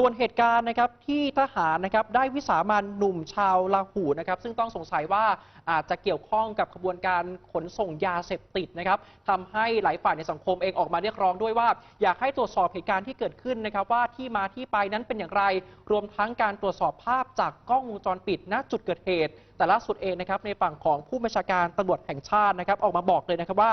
ส่วนเหตุการณ์นะครับที่ทหารนะครับได้วิสามันหนุ่มชาวลาหูนะครับซึ่งต้องสงสัยว่าอาจจะเกี่ยวข้องกับขบวนการขนส่งยาเสพติดนะครับทำให้หลายฝ่ายในสังคมเองออกมาเรียกร้องด้วยว่า อยากให้ตรวจสอบเหตุการณ์ที่เกิดขึ้นนะครับว่าที่มาที่ไปนั้นเป็นอย่างไร รวมทั้งการตรวจสอบภาพจากกล้องวงจรปิดณจุดเกิดเหตุ แต่ล่าสุดเองนะครับในฝั่งของผู้บัญชาการตำรวจแห่งชาตินะครับออกมาบอกเลยนะครับว่า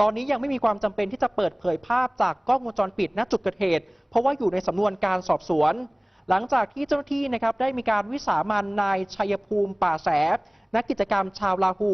ตอนนี้ยังไม่มีความจำเป็นที่จะเปิดเผยภาพจากกล้องวงจรปิดณจุดเกิดเหตุ เพราะว่าอยู่ในสำนวนการสอบสวน หลังจากที่เจ้าหน้าที่นะครับได้มีการวิสามันนายชัยภูมิป่าแสนักกิจกรรมชาวลาหู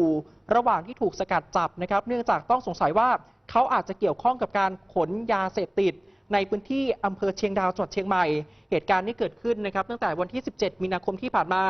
ระหว่างที่ถูกสกัดจับนะครับ เนื่องจากต้องสงสัยว่าเขาอาจจะเกี่ยวข้องกับการขนยาเสพติด ในพื้นที่อำเภอเชียงดาวจังหวัดเชียงใหม่ เหตุการณ์นี้เกิดขึ้นนะครับ ตั้งแต่วันที่ 17 มีนาคมที่ผ่านมา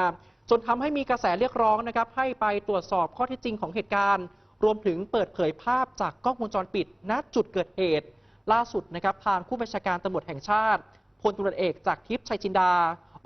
จนทำให้มีกระแสเรียกร้องนะครับให้ไปตรวจสอบข้อเท็จจริงของเหตุการณ์ รวมถึงเปิดเผยภาพจากกล้องวงจรปิด ณจุดเกิดเหตุ ล่าสุดนะครับทางผู้บัญชาการตำรวจแห่งชาติพลตำรเอกจากทิพย์ชัยจินดา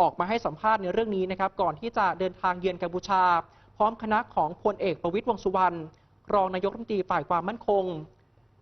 ออกมาให้สัมภาษณ์ในเรื่องนี้นะครับก่อนที่จะเดินทางเยือนกัมพูชา พร้อมคณะของพลเอกประวิตรวงสุวรรณรองนายกรัฐมนตรีฝ่ายความมั่นคง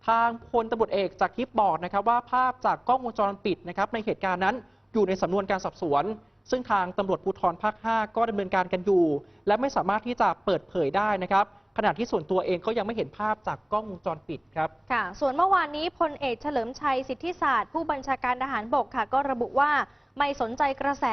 ทางพลตำรวจเอกจากทิพย์บอกนะครับว่าภาพจากกล้องวงจรปิดนะครับในเหตุการณ์นั้นอยู่ในสำนวนการสอบสวน ซึ่งทางตำรวจภูธรภาค 5 ก็ดำเนินการกันอยู่ และไม่สามารถที่จะเปิดเผยได้นะครับขณะที่ส่วนตัวเองก็ยังไม่เห็นภาพจากกล้องวงจรปิดครับ ค่ะ ส่วนเมื่อวานนี้พลเอกเฉลิมชัยสิทธิศาสตร์ ผู้บัญชาการทหารบกค่ะ ก็ระบุว่าไม่สนใจกระแส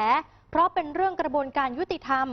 เพราะเป็นเรื่องกระบวนการยุติธรรม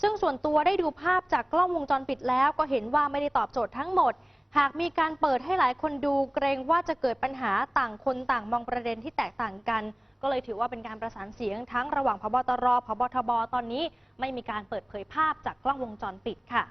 ซึ่งส่วนตัวได้ดูภาพจากกล้องวงจรปิดแล้วก็เห็นว่าไม่ได้ตอบโจทย์ทั้งหมด หากมีการเปิดให้หลายคนดูเกรงว่าจะเกิดปัญหาต่างคนต่างมองประเด็นที่แตกต่างกัน ก็เลยถือว่าเป็นการประสานเสียงทั้งระหว่างพบตรพบทบ ตอนนี้ไม่มีการเปิดเผยภาพจากกล้องวงจรปิดค่ะ